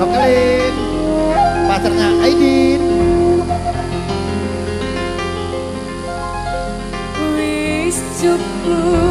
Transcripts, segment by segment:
Nokelin pacarnya Aidin. Wis cukup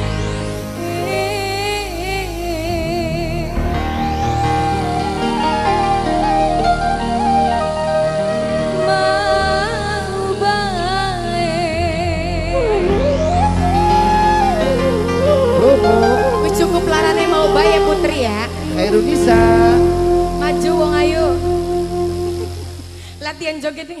Latihan joget nih.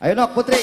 Ayo nok Putri.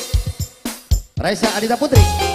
Raisa Adita Putri.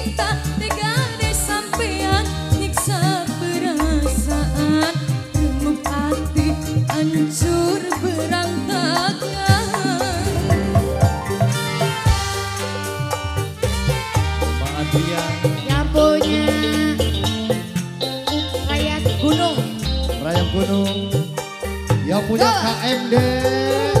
Yang punya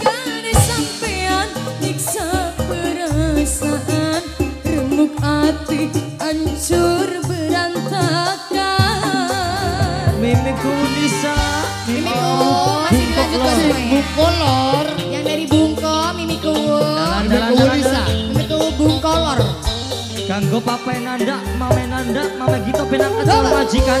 Go papai nanda, mame nanda, mame gitu benang kecil majikan.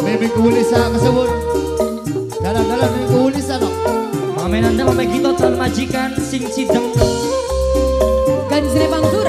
Meme kulisa kesebut. Dalam-dalam meme kulisa no. Mame nanda, mame gitu calon majikan, sing sideng. Kan sini bangsu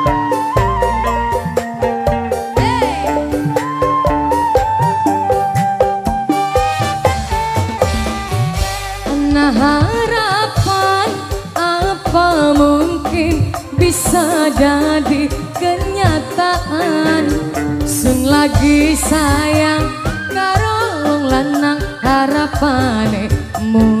lagi sayang karo wong lanang harapane mung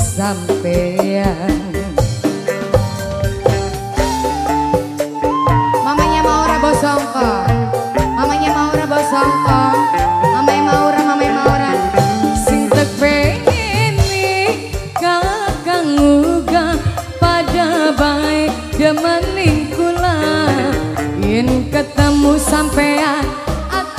sampeyan.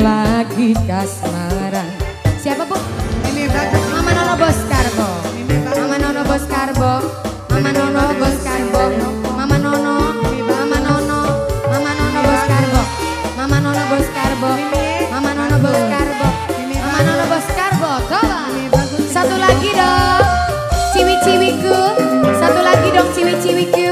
lagi kasar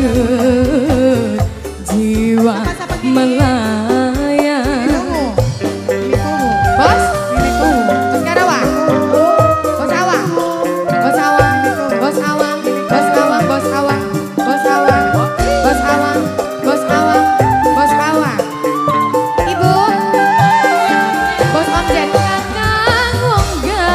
You.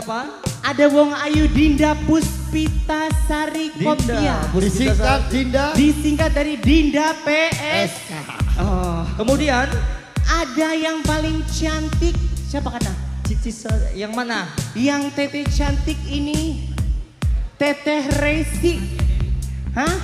Siapa? Ada Wong Ayu Dinda Puspita Sari Kopia. Disingkat Dinda. Disingkat dari Dinda PS. Oh. Kemudian Ada yang paling cantik. Siapa kata? Cici yang mana? Yang teteh cantik ini Teteh Resi. Hah?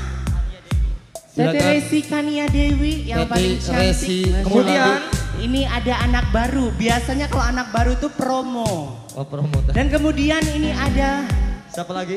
Teteh. Resi Kania Dewi yang Teteh paling cantik. Resi. Kemudian ini ada anak baru. Biasanya kalau anak baru itu promo. Oh. Dan kemudian ini ada Siapa lagi?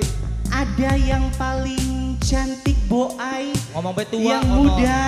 ada yang paling cantik Boai Ngomong betua. yang ngomong. muda.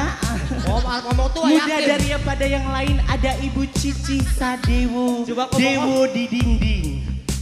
Ngomong ngomong tua muda yakin. daripada yang lain ada Ibu Cici Sadewo. Coba ngomong, Dewo di dinding.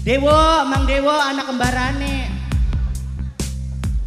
Dewo, Mang Dewo anak kembarane.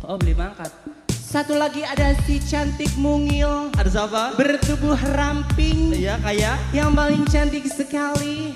Oh, beli mangkat. Satu lagi ada si cantik mungil Ada siapa? bertubuh ramping Iya kayak yang paling cantik sekali.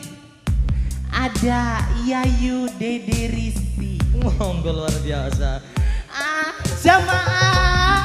Ada Yayu Dede Rizky. Monggo luar biasa. Ah, jamaah.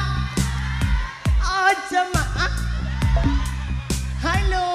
Oh, jamaah. Halo.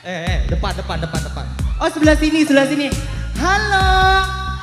Eh, eh, depan, depan, depan, depan. Oh, sebelah sini, sebelah sini. Halo.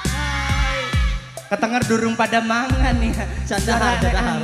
Hai. Ketenger durung pada mangan ya. Candahar, candahar.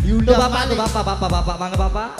Tuh bapak, tuh bapak, bapak, bapak, mangga bapak.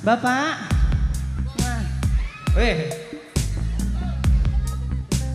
Bapak. Nah,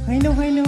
Halo, halo.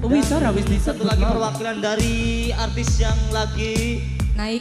Oh, wis ora wis satu disebut. lagi perwakilan dari artis yang lagi naik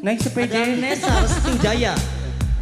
Naik ada sepeda. Nesa Restu Jaya.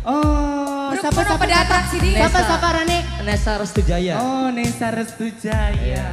Oh, siapa siapa pada siapa? atraksi di- Siapa Nesa. siapa Rane? Nesa Restu Jaya. Oh, Nesa Restu Jaya.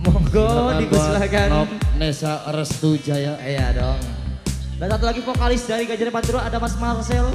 Monggo dipersilakan. Nesa Restu Jaya. Iya dong. Dan satu lagi vokalis dari Gajah Panturo ada Mas Marcel.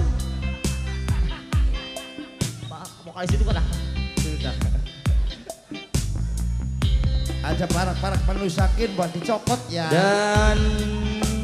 Vokalis itu kan ah. Sudah. Ada parak-parak menusakin buat dicopot ya. Dan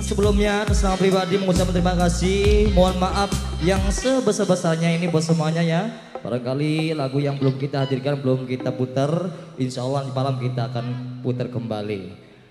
sebelumnya atas nama pribadi mengucapkan terima kasih. Mohon maaf yang sebesar-besarnya ini buat semuanya ya. Barangkali lagu yang belum kita hadirkan, belum kita putar, insya Allah di malam kita akan putar kembali.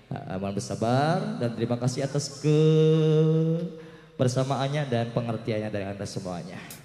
Nah, mohon bersabar dan terima kasih atas kebersamaannya dan pengertiannya dari anda semuanya.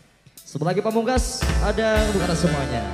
Sebelah lagi pamungkas ada bukan semuanya.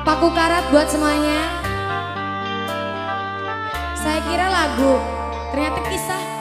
Paku karat buat semuanya. Saya kira lagu, ternyata kisah.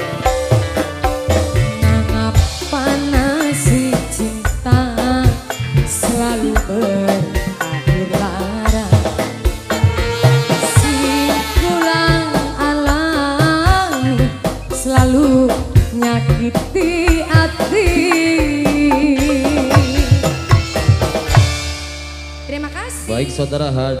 Baik saudara Had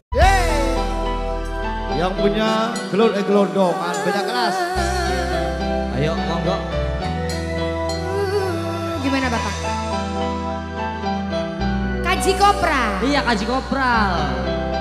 Yang punya gelor eh gelondongan banyak kelas. Ayo monggo. Gimana Bapak? Kaji Kopra. Iya Kaji Kopral.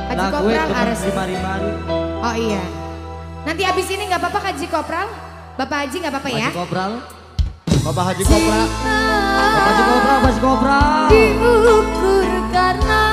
Kaji Lagu Kopral harus. di mari-mari. Oh iya. Nanti abis ini nggak apa-apa Kaji Kopral? Bapak Haji nggak apa-apa ya? Kaji Kopral. Bapak Haji Kopra. Kaji Kopral, Kaji Kopral. diukur karena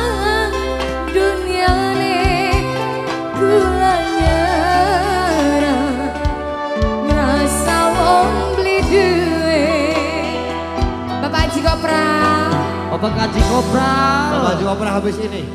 Bapak Kaji Kopral. Bapak Haji Kopra habis ini.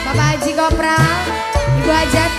Bapak Haji Kopral. Ibu Hajat.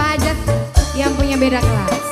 Pak Hajat yang punya beda kelas.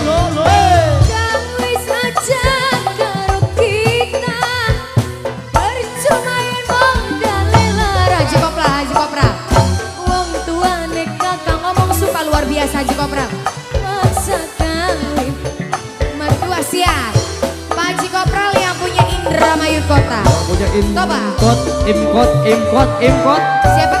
Kota. Punya imkot, imkot, imkot, imkot. Siapa?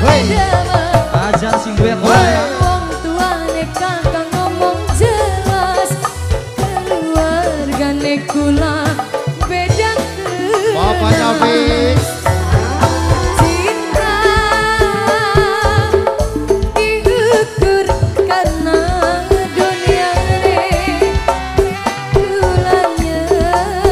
可以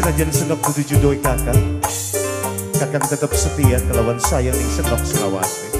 senajan senok tujuh doi kakak kakak tetap setia kelawan sayang yang senok selawasnya.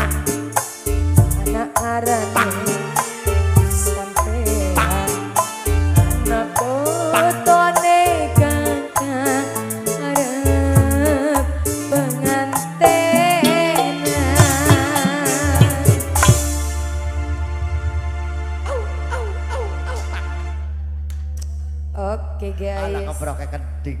Oke guys. Anak kebrok keding.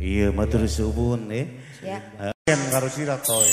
Iya matur subun nih. Ya. ya. Ken karo sira toy.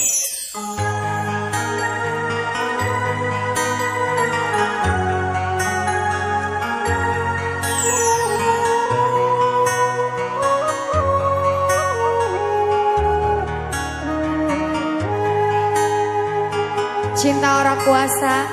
Cinta orang kuasa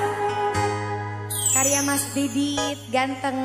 Karya Mas Didit Ganteng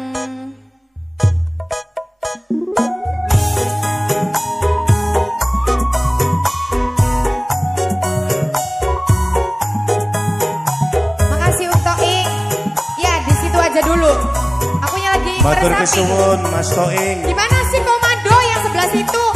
Matur kesuwun Mas Toing. Di mana sih komando yang sebelah situ?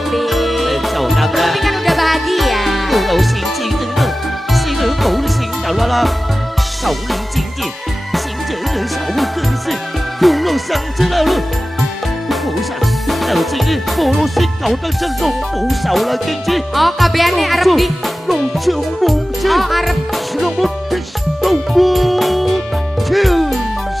kunci arep seruput distubut cheers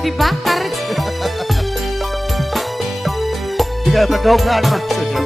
dibakar maksudnya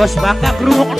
bos bangga kerupuk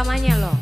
untuk selama-lamanya loh.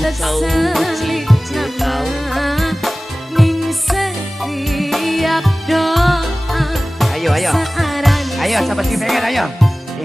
Sesali nama Ning setiap doa Ayo, ayo. Ayo, sahabat si pengen, ayo.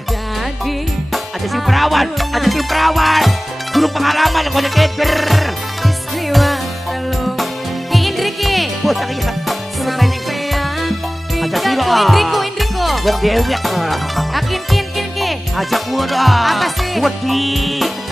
Jadi Ada si perawan, ada si perawan. Guru pengalaman, kau keber. istiwa telung Ki Indriki. Bocah iya. Ajak sila. Ku Indriku, Indriku. Dewek. ah. Akin kin kin ki. Ajak gua dah. Apa sih? Wedi.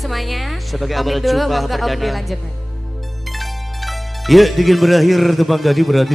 Semuanya. Sebagai awal dulu, jumpa monggo Om perdana. dilanjut. Ya, dengan berakhir tebang tadi berarti